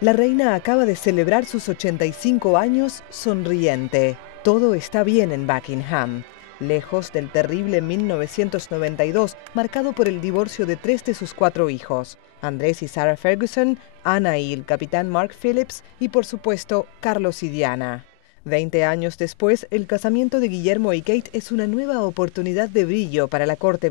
La reina acaba de celebrar sus 85 años sonriente. Todo está bien en Buckingham. Lejos del terrible 1992, marcado por el divorcio de tres de sus cuatro hijos, Andrés y Sarah Ferguson, Anna y el capitán Mark Phillips y por supuesto Carlos y Diana. Veinte años después, el casamiento de Guillermo y Kate es una nueva oportunidad de brillo para la corte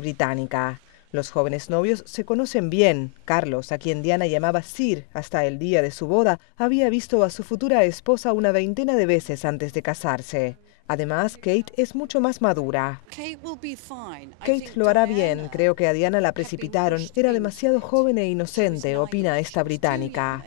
británica. Los jóvenes novios se conocen bien. Carlos, a quien Diana llamaba Sir hasta el día de su boda, había visto a su futura esposa una veintena de veces antes de casarse. Además, Kate es mucho más madura. Kate lo hará bien. Creo que a Diana la precipitaron. Era demasiado joven e inocente, opina esta británica.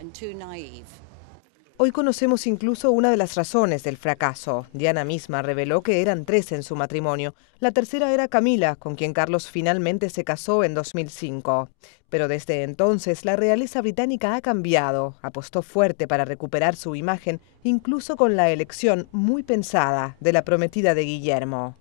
Hoy conocemos incluso una de las razones del fracaso. Diana misma reveló que eran tres en su matrimonio. La tercera era Camila, con quien Carlos finalmente se casó en 2005. Pero desde entonces la realeza británica ha cambiado, apostó fuerte para recuperar su imagen, incluso con la elección muy pensada de la prometida de Guillermo.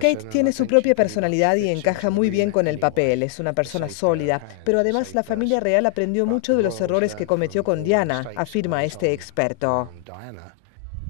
Kate tiene su propia personalidad y encaja muy bien con el papel. Es una persona sólida, pero además la familia real aprendió mucho de los errores que cometió con Diana, afirma este experto.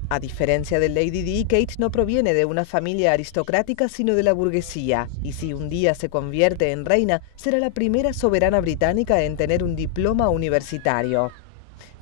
A diferencia de Lady Di, Kate no proviene de una familia aristocrática, sino de la burguesía, y si un día se convierte en reina, será la primera soberana británica en tener un diploma universitario.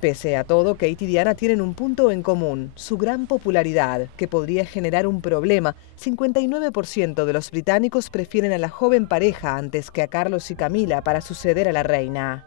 Pese a todo, Kate y Diana tienen un punto en común, su gran popularidad, que podría generar un problema. 59% de los británicos prefieren a la joven pareja antes que a Carlos y Camila para suceder a la reina.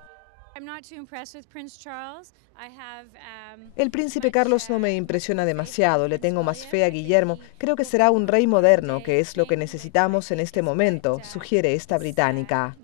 El príncipe Carlos no me impresiona demasiado, le tengo más fe a Guillermo. Creo que será un rey moderno, que es lo que necesitamos en este momento, sugiere esta británica.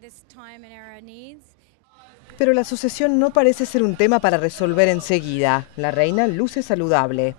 Pero la sucesión no parece ser un tema para resolver enseguida. La reina luce saludable.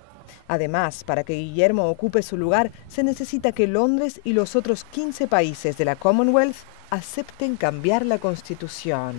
Además, para que Guillermo ocupe su lugar, se necesita que Londres y los otros 15 países de la Commonwealth acepten cambiar la constitución.